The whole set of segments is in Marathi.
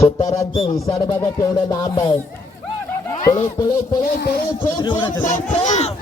सुतारांचं विसाड बघा केवढं लांब आहे पुढे पुढे पुढे पुढे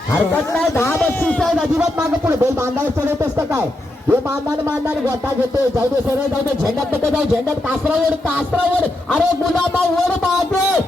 हरकत नाही दहा बत्तीस आहे अजिबात मागे पुढे. बैल बांधावर चढत असतं काय? हे मानदान मानदान गोटा घेतो जाऊ दे सरळ जाऊ दे. झेंड्यात नको जाऊ झेंड्यात कासरावर कासरावर अरे गुलाबा वर मागे.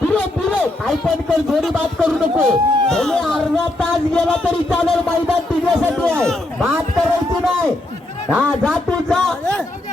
पुरे पुरे काय पण कर जोडी बात करू नको. भले अर्धा तास गेला तरी चालेल मैदान तुझ्यासाठी आहे. बात करायची नाही. हा जा तू जा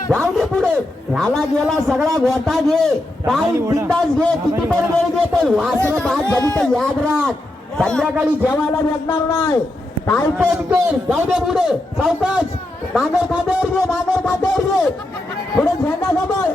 जाऊ दे पुढे. ह्याला गेला सगळा गोटा घे. काय बिंदास घे. किती पण वेळ घे पण वासरं बाद झाली तर याद राख संध्याकाळी जेवायला भेटणार नाही. काय पण कर. जाऊ दे पुढे. सावकाश नांगर खांद्यावर घे नांगर खांद्यावर घे. पुढे झेंडा समोर.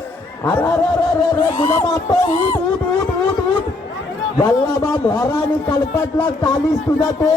अरे अरे अरे अरे अरे गुलाबा आप्पा, उठ उठ उठ उठ उठ वल्लाबा मोहरा आणि कलपटला चालीस तुझा तो.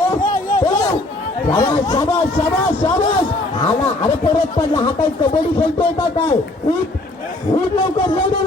तो. शाबास शाबास शाबास शाबास. आला अरे परत पडला हा काय कबड्डी खेळतोय का काय? उठ उठ लवकर येऊ दे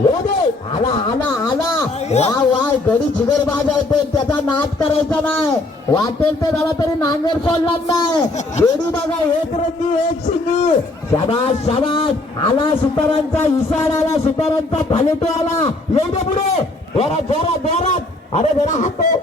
येऊ दे. आला आला आला. वा वा गडी जिगर बाज आहे त्याचा नाद करायचा नाही. वाटेल तर झाला तरी नांगर सोडणार नाही. जोडी बघा एक रंगी एक सिंगी शाबास शाबास. आला सुतारांचा इशारा आला सुतारांचा फालेटो आला. येऊ दे पुढे. जोरात जोरात जोरात अरे जरा हातो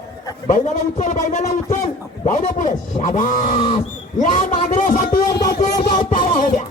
बैलाला उचल बैलाला उचल. जाऊ दे पुढे. शाबास. या नागरासाठी एकदा जोर जाऊ तारा हो द्या.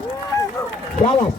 शाबास.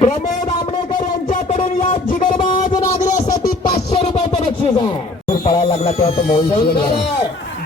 प्रमोद आंबेडकर यांच्याकडून या जिगरबाज नागरासाठी पाचशे रुपयाचं बक्षीस आहे पळायला लागला तेव्हा तो मोहित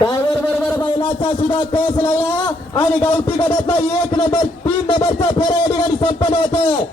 डायव्हर बरोबर बैलाचा सुद्धा कस लागला. आणि गावठी गटातला एक नंबर तीन नंबरचा फेरा या ठिकाणी संपन्न होतोय.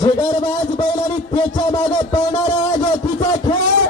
जिगरबाज बैल आणि त्याच्यामागे पळणारा ज्योतीचा खेळ.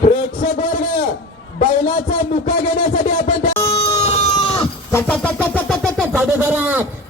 प्रेक्षक वर्ग बैलाचा मुका घेण्यासाठी आपण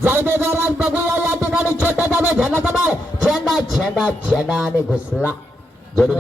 जाऊ दे बघूया या ठिकाणी छोट्या दाबे झेंडा झेंडा झेंडा आणि घुसला जोडी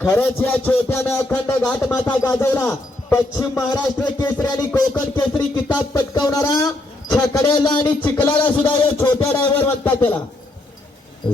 खरंच या छोट्यानं अखंड घाट माता गाजवला. पश्चिम महाराष्ट्र केसरी आणि कोकण केसरी किताब पटकावणारा छकड्याला आणि चिखलाला सुद्धा हे छोट्या ड्रायव्हर म्हणतात त्याला.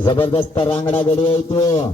जबरदस्त रांगडा गडी आहे तो.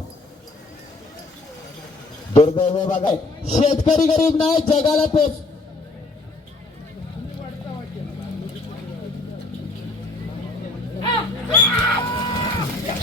दुर्दैव बघाय शेतकरी गरीब नाही जगाला पोच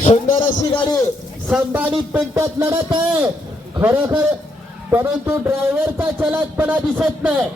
सुंदर अशी गाडी. संभानित पिंटत लढत आहे. खरोखर परंतु ड्रायव्हरचा चलाकपणा दिसत नाही.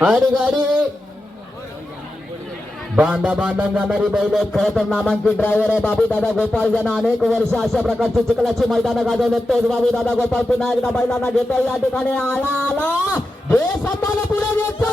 आणि गाडी बांधा बांधा जाणारी बैल खरं तर नामांकित ड्रायव्हर आहे. बाबू दादा गोपाळ ज्यांना अनेक वर्ष अशा प्रकारची चिखलाची मैदानं गाजवले तेच बाबू दादा गोपाळ पुन्हा एकदा बैलांना घेतो या ठिकाणी आला आला. हे सांभाळ पुढे घेत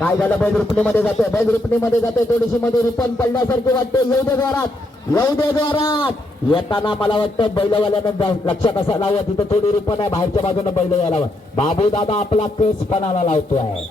काय झालं? बैल रुपणीमध्ये जाते. बैल रुपणीमध्ये जाते. थोडीशी मध्ये रुपण पडण्यासारखी वाटते. येऊ दे जोरात. येऊ दे जोरात. येताना मला वाटतं बैलवाल्यानं जा- लक्षात असायला हवं. तिथं थोडी रुपण आहे. बाहेरच्या बाजूने बैल यायला हवं. बाबू दादा आपला केसपणाला लावतोय.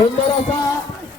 सुंदर असा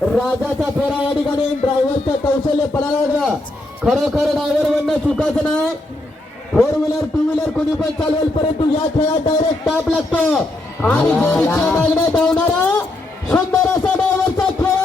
राजाचा फेरा या ठिकाणी. ड्रायव्हरचं कौशल्य पणाला लागलं. खरोखर ड्रायव्हर म्हणणं चुकायचं नाही. फोर व्हीलर टू व्हीलर कोणी पण चालवेल परंतु या खेळात डायरेक्ट टाप लागतो. आणि जोडीच्या मागण्या धावणारा सुंदर असा ड्रायव्हरचा खेळ.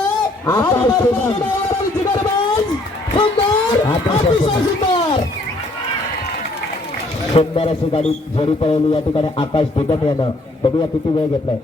जिगरबाज. सुंदर. अतिशय सुंदर. सुंदर अशी गाडी जोडी पळवली या ठिकाणी आकाश ढिगम यानं. बघूया किती वेळ घेतलाय.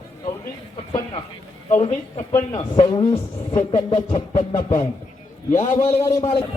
सव्वीस छप्पन्न. सव्वीस सेकंद छप्पन्न पॉईंट या बैलगाडी मालक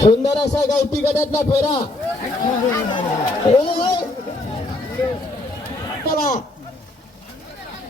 सुंदर असा गावठी गटातला फेरा.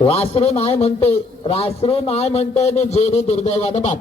वासरू नाही म्हणतोय वासरू नाही म्हणतोय आणि जेरी दुर्दैवानं बाद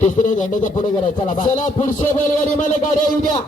तिसऱ्या झेंड्याच्या पुढे गेलाय चला. चला पुढच्या बैलगाडी मला गाड्या येऊ द्या.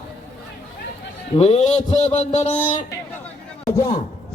वेळेचे बंधन आहे.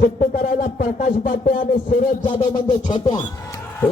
सुट्टी करायला प्रकाश पाटे आणि सूरज जाधव म्हणजे छोट्या. हे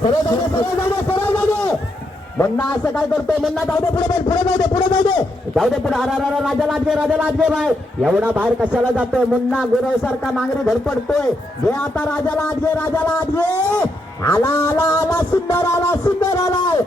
सरळ जाऊ दे, सरळ जाऊ दे, सरळ जाऊ दे. मुन्ना असं काय करतोय? मुन्ना जाऊ दे पुढे बैल, पुढे जाऊ दे पुढे जाऊ दे. जाऊ दे पुढे. अरा अरा राजा लादगे राजा लादगे बाय एवढा बाहेर कशाला जातोय? मुन्ना गुरव सारखा नांगरी धडपडतोय घे आता राजाला आदगे राजाला आदगे आला आला आला सुंदर आला सुंदर आलाय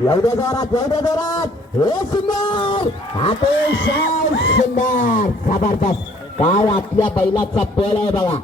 एवढ्या जोरात एवढ्या जोरात. हे सुंदर अतिशय सुंदर जबरदस्त. काय आपल्या बैलाचा पळ आहे बघा.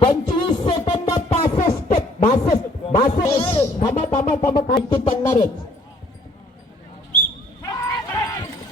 पंचवीस सेकंद पासष्ट बासष्ट बासष्ट. थांबा थांबा थांबा काठी पडणारच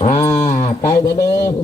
हा काय झालं?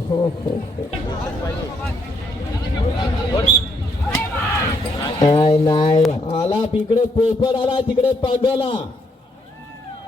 काय नाही. आला तिकडे पोपट आला तिकडे पांडवला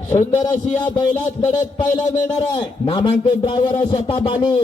सुंदर अशी या बैलात लढत पाहायला मिळणार आहे नामांकित ड्रायव्हर शता बाली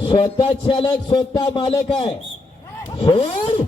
स्वतः चालक स्वतः मालक आहे सोड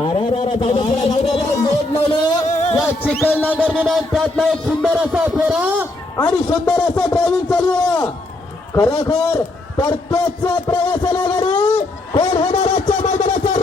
अरे अरे अरे जाऊ दे, जाऊ दे, जाऊ दे. गोट लावलं या चिकन नांगरणीनं त्यातला एक सुंदर असा फेरा आणि सुंदर असं ड्रायव्हिंग चालू आहे खरोखर परतोच प्रवासाला गाडी कोण होणार आजच्या मैदानाचा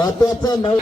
होत्याचं नऊ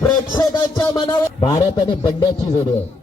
प्रेक्षकांच्या मनावर भारत आणि बंड्याची जोडी. आहे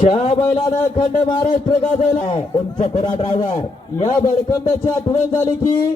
शहा बैलानं खंड महाराष्ट्र गाजवला उंच खुरा ड्रायव्हर या बडकंब्याची आठवण झाली की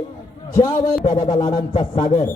ज्या बैल दादा लाडांचा सागर.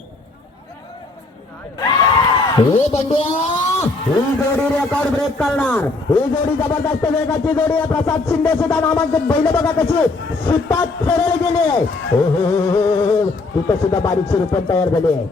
हे बंड्या! ही जोडी रेकॉर्ड ब्रेक करणार. ही जोडी जबरदस्त वेगाची जोडी आहे. प्रसाद शिंदे सुद्धा नामांकित बैल बघा कशी शितात सरळ गेली आहे. हो, हो, हो, तिथं सुद्धा बारीकशी रुपये तयार झाली आहे.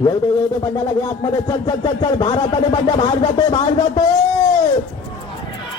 येऊ दे येऊ दे बंड्याला घे आतमध्ये. चल चल चल चल. भारत आणि बंड्या बाहेर जाते बाहेर जाते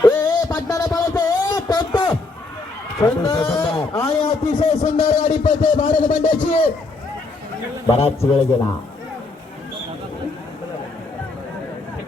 ए पाटणाला पळवतो ए सुंदर आणि अतिशय सुंदर गाडी पळते भारत बंड्याची. बराच वेळ गेला.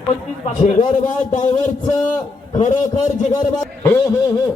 जिगरबाज ड्रायव्हरचं खरोखर जिगरबाज. हो हो हो.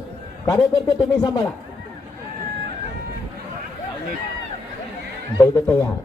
कार्यकर्ते तुम्ही सांभाळा. बैल तयार.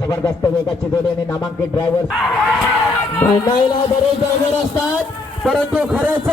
जबरदस्त वेगाची जोडी आणि नामांकित ड्रायव्हर भांडायला बरेच ड्रायव्हर असतात परंतु खरंच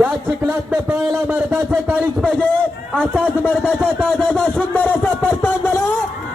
या चिखलात पळायला मर्दाचे काळीच पाहिजे. असाच मर्दाच्या ताजाचा सुंदर असा परतान झाला.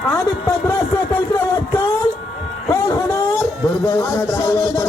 आणि पंधरा सेकंड वाटचाल कोण होणार? दुर्दैवानं ड्रायव्हर.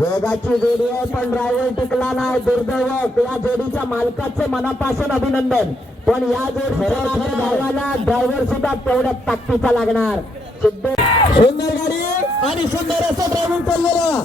वेगाची जोडी आहे पण ड्रायव्हर टिकला नाही. दुर्दैव या जोडीच्या मालकाचे मनापासून अभिनंदन. पण या जोडीच्या ड्रायव्हरला ड्रायव्हर सुद्धा तेवढ्या ताकदीचा लागणार. सुंदर गाडी आणि सुंदर असं ड्रायव्हिंग चाललेला.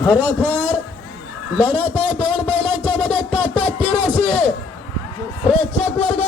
खरोखर लढत आहे दोन बैलांच्या मध्ये. काटा किरोशी. प्रेक्षक वर्ग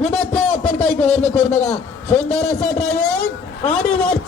विनंती आपण काही गैर करू नका. सुंदर असं ड्रायव्हिंग आणि वाटचाल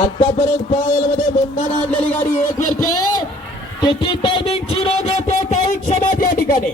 आतापर्यंत पळायला मध्ये मुंबईला आणलेली गाडी एक वर्ष किती टायमिंग ची रोग येते काही क्षणात या ठिकाणी.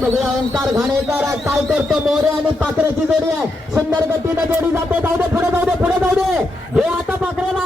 बघूया ओंकार घाणेकर काय करतो मोरे आणि पाकऱ्याची जोडी आहे. सुंदर गतीनं जोडी जाते. जाऊ दे पुढे जाऊ दे पुढे जाऊ दे. हे आता पाकऱ्याला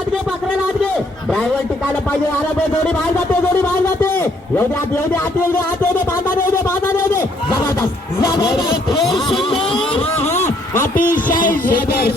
ड्रायव्हर टिकायला पाहिजे. अरे बे जोडी बाहेर जाते जोडी बाहेर जाते. येऊ दे आत येऊ दे आत येऊ दे आत येऊ दे बांधा येऊ दे बांधा येऊ दे जबरदस्त जबरदस्त. सुंदर. अतिशय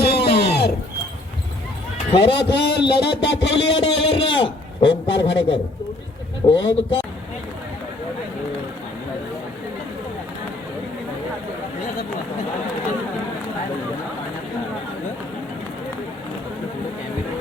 सुंदर. खरोखर लढत दाखवली या ड्रायव्हरनं. ओंकार घाणेकर ओमकार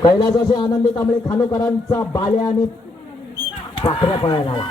कैलासाचे आनंदी कांबळे खानोकरांचा बाल्या आणि पाखऱ्या पळायला आला.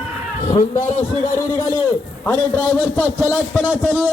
सुंदर अशी गाडी निघाली आणि ड्रायव्हरचा चलाटपणा चालू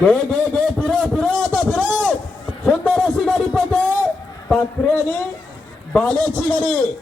घे घे घे फिरो फिरो आता फिरो. सुंदर अशी गाडी पडते पाखरे आणि बाल्याची गाडी.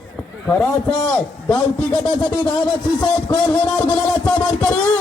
खराच आहे गावठी गटासाठी दहा बक्षीस आहेत कोण होणार गुलाबाचा मानकरी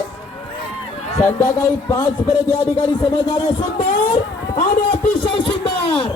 संध्याकाळी पाच पर्यंत या ठिकाणी समजणार आहे. सुंदर आणि अतिशय सुंदर.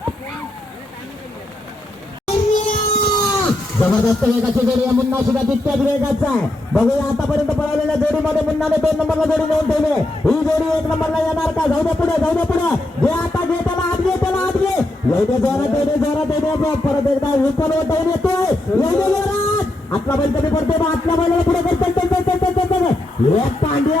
जबरदस्त वेगाची जोडी आहे. मुन्ना सुद्धा तितक्याच वेगाचा आहे. बघूया आतापर्यंत पळवलेल्या जोडीमध्ये मुन्नाने दोन नंबरला जोडी नेऊन ठेवली. आहे. ही जोडी एक नंबरला येणार का? जाऊ दे पुढे जाऊ दे पुढे. जे आता घे त्याला आत घे त्याला आत घे. येऊ जोरात येऊ जोरात येऊ परत एकदा विठ्ठल वटवून येतोय. येऊ जोरात. आतला बैल कमी पडतोय बा. आतल्या बैलाला पुढे कर चल चल चल चल चल चल. एक पांड्या.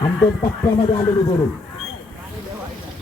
आणि दोन टप्प्यामध्ये आलेली जोडी.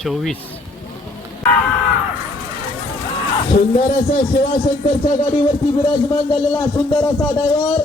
चोवीस. सुंदर शिवाशंकरच्या गाडीवरती विराजमान झालेला सुंदर असा ड्रायव्हर.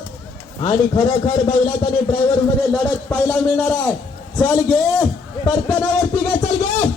आणि खरोखर बैलात आणि ड्रायव्हरमध्ये लढत पाहायला मिळणार आहे. चल घे परतनावरती घे चल घे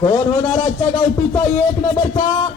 कोण होणार आजच्या गावठीचा एक नंबरचा?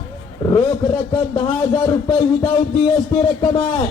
रोख रक्कम दहा हजार रुपये विदाऊट जीएसटी रक्कम आहे.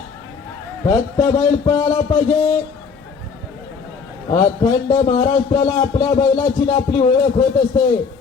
फक्त बैल पळायला पाहिजे. अखंड महाराष्ट्राला आपल्या बैलाची आपली ओळख होत असते.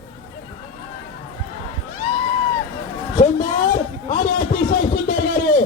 सुंदर आणि अतिशय सुंदर गाडी.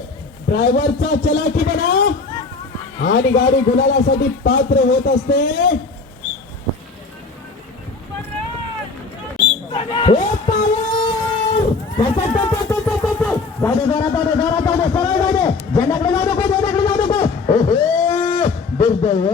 ड्रायव्हरचा चलाकीपणा आणि गाडी गुलालासाठी पात्र होत असते. दुर्दैव.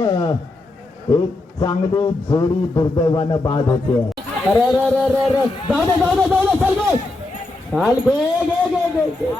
एक चांगली जोडी दुर्दैवानं बाद होते. अरे अरे अरे अरे जाऊ दे जाऊ दे जाऊ दे चल गे चाल घे घे घे घे घे.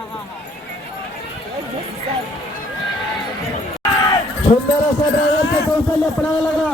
सुंदर असा ड्रायव्हरचा कौशल्य पणाला लागला.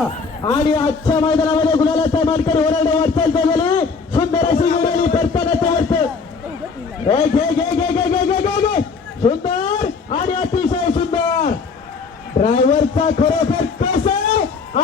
आणि आजच्या मैदानामध्ये गुलालाचा मानकरी ओरडे वाटचाल गेली सुंदर अशी उडाली परतानाच्या वरच घे घे घे घे घे घे घे घे घे. सुंदर आणि अतिशय सुंदर. ड्रायव्हरचा खरोखर कस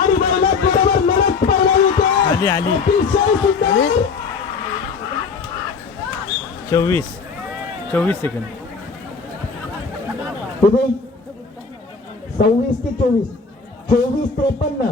आणि मला बरोबर लढत पाहिला येते आली, आली. अतिशय सुंदर. चोवीस. चोवीस सेकंद किती सव्वीस ते चोवीस. चोवीस त्रेपन्न.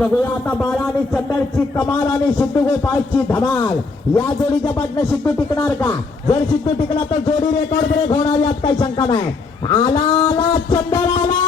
बघूया आता बाळा आणि चंदरची कमाल आणि सिद्धू गोपाळची धमाल. या जोडीच्या पाठनं सिद्धू टिकणार का? जर सिद्धू टिकला तर जोडी रेकॉर्ड ब्रेक होणार यात काही शंका नाही. आला आला चंदर आला.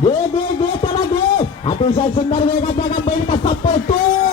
घे घे घे त्याला घे. अतिशय सुंदर वेगात वेगात बैल कसा पळतो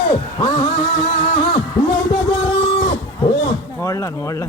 मोडला मोडला.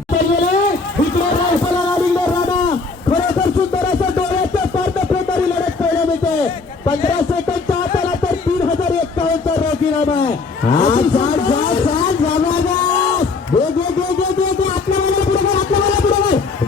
खरं तर सुंदर असं डोळ्याच्या पार्ट प्रकारे लढत पाहायला मिळते पंधरा सेकंडच्या आताला तर तीन हजार एक्कावन्नचा राजीनामा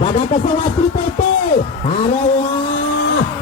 दादा कसं अरे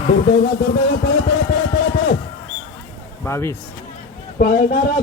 दुर्दैवा दुर्दैवा पळे पळे बावीस. पळणारा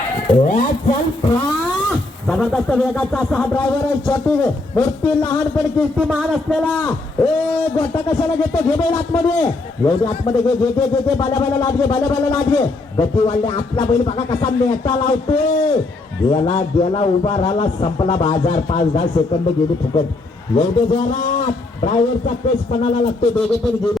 जबरदस्त वेगाचा असा हा ड्रायव्हर आहे. छोटी मूर्ती लहान पण महान असलेला. ए गोटा कशाला घेतो? घे बैल आतमध्ये. एवढी आतमध्ये. घे घे घे घे. घे बाल्या बाल्या लाट घे. बाल्या बाल्या लाट घे. गती वाढले. आपला बैल बघा कसा नेता लावते गेला गेला उभा राहिला. संपला बाजार. पाच दहा सेकंद गेली फुकट. एवढे जोरात ड्रायव्हरचा पेच पणाला लागतो दोघे पण गेले.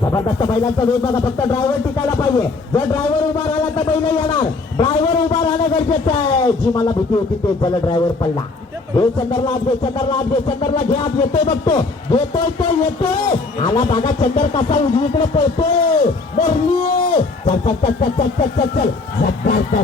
जबरदस्त बैलांचा वेग बघा फक्त ड्रायव्हर टिकायला पाहिजे. जर ड्रायव्हर उभा राहिला तर बैल येणार. ड्रायव्हर उभा राहणं गरजेचं आहे. जी मला भीती होती ते झालं ड्रायव्हर पडला. हे चंदरला आज घे चंदरला आज घे चंदरला घे आज येतोय बघतो. घेतोय तो येतोय. आला बागा चंदर कसा उजवीकडे पळतोय. मरली चल चल चल चल चल चल चल जबरदस्त.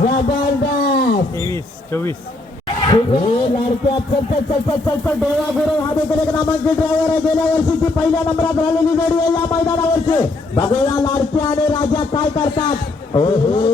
जबरदस्त. चोवीस चोवीस. लाडक्या चल चल चल चल चल चल डोळा गुरु हा देखील एक नामांकित ड्रायव्हर आहे गेल्या वर्षीची पहिल्या नंबरात राहिलेली जोडी आहे या मैदानावरची बघूया लाडक्या आणि राजा काय करतात ओहो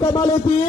कमाल होती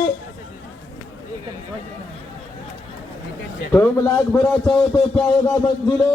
तुम लाख बुराचा होतो त्या मंजिले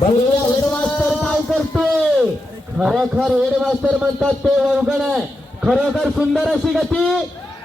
बघूया हेडमास्टर काय करतोय खरोखर हेडमास्टर म्हणतात ते अवघड आहे. खरोखर सुंदर अशी गती.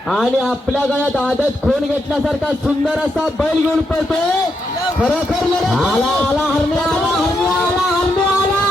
आणि आपल्या गळ्यात आदत खून घेतल्यासारखा सुंदर असा बैल घेऊन पळतोय खरोखर आला आला हरण्या आला हरण्या आला हरण्या आला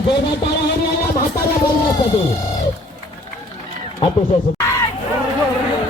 जे नाटाळा हरण्याला बोलण्यासाठी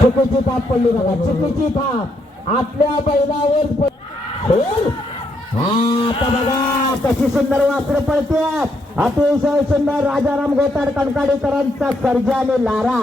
चुकीची थाप पडली बघा चुकीची थाप आपल्या बैलावर आता बघा कशी सुंदर वासर पळतात अतिशय सुंदर राजाराम गोताड कणकाडीकरांचा सर्जा आणि लारा.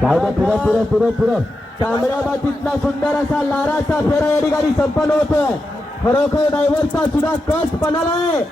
जाऊ दे पुढे पुढे पुढे पुढे. तांबड्या मातीतला सुंदर असा लाराचा फेरा या ठिकाणी संपन्न होतोय. खरोखर ड्रायव्हरचा सुद्धा कस पणाला आहे.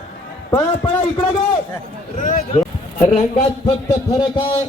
पळा पळा इकडे गे रंगात फक्त फरक आहे.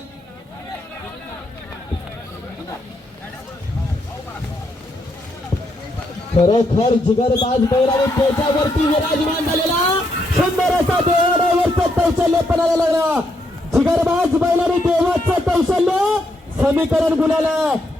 खरोखर जिगरबाज बैलाने त्याच्यावरती विराजमान झालेला सुंदर असा देवाडावरचं कौशल्य पणाला लागला. जिगरबाज बैलाने देवाचं कौशल्य समीकरण गुणाला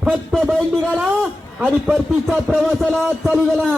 फक्त बैल निघाला आणि परतीच्या प्रवासाला चालू झाला.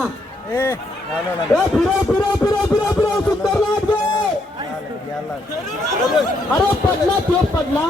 ए, फिरव फिरव फिरव फिरव फिरव सुंदर लाट गे अरे पडला तो पडला.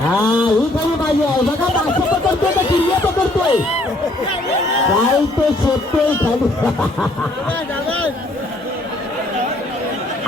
हा ही बघा पकडतोय का? किल्ले पकडतोय काय तो शोधतोय खाली.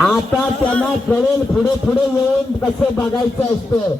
आता त्यांना कळेल पुढे पुढे येऊन कसं बघायचं असतं.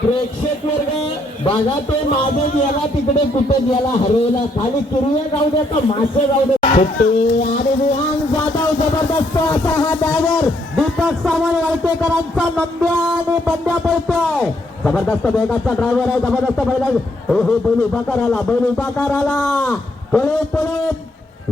प्रेक्षक वर्ग बघा तो मागे गेला तिकडे कुठे गेला हरवला. खाली किरिया जाऊ दे का मासे जाऊ दे आणि विहान जाधव जबरदस्त असा हा ड्रायव्हर दीपक सावंत वळकेकरांचा नंद्या आणि बंड्या पळतोय. जबरदस्त वेगाचा ड्रायव्हर आहे जबरदस्त बैला हो हो बैल उभा कराला बैल उभा कराला पळे पळे.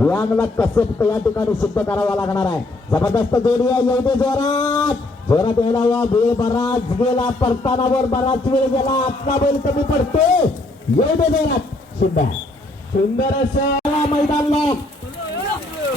यांगला कसं या ठिकाणी सिद्ध करावा लागणार आहे. जबरदस्त जोडी आहे येऊ दे जोरात. जोरात यायला वा वेळ बराच गेला परताना वर बराच वेळ गेला. आपला बैल कमी पडते येऊ दे जोरात. सिद्ध सुंदर असं मैदानला.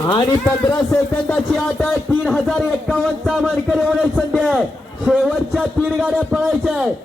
आणि पंधरा सेकंदाची आट आहे. तीन हजार एक्कावन्नचा मानकरी होण्याची संधी आहे. शेवटच्या तीन गाड्या पळायच्या आहेत.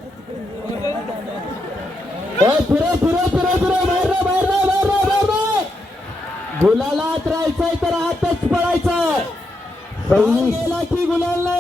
ए, फिरे फिरे फिरे फिरे बाहेर रे, बाहेर रे, बाहेर रे, बाहेर रे. गुलालात राहायचंय तर आतच पळायचंय सव्वीस.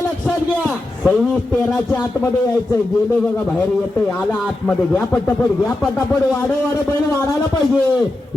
लक्षात घ्या. सव्वीस तेराच्या आतमध्ये यायचंय. गेलो बघा बाहेर येतोय आला आतमध्ये. घ्या पटापट घ्या पटापट. वाढे वाढे. बैल वाढायला पाहिजे.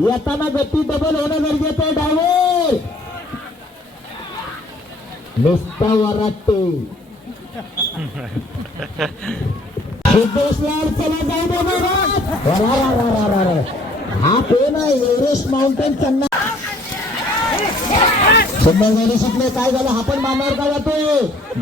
येताना गती डबल होणं गरजेचं आहे. ड्रायव्हर नुसता वराटे सिद्धेश्वर चला जाऊ दे. हा पेन आहे. एव्हरेस्ट माउंटेन चन्ना सुंदर शिकले काय झालं? हा पण मानावर का जातोय?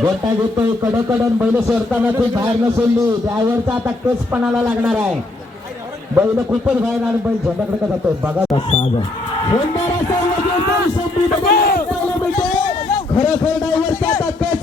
गोटा घेतोय कडकडन बैल सोडताना ती बाहेर न सोडली ड्रायव्हरचा आता केसपणाला लागणार आहे. बैल खूपच बाहेर आणि बैल झोंड्याकडे का जातोय? बघा कसा खरं आहे. सुंदर असं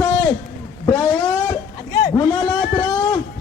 आहे. ड्रायव्हर गुलालात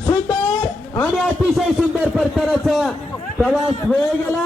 सुंदर आणि अतिशय सुंदर परतनाचा प्रवास वेळ गेला.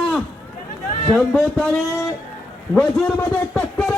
शंभूताने वजीरमध्ये टक्कर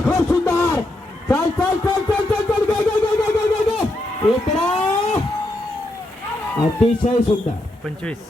खर सुंदर. चल चल चल चल चल चल गे गे गे गे गे गे गे. इकडे अतिशय सुंदर. पंचवीस.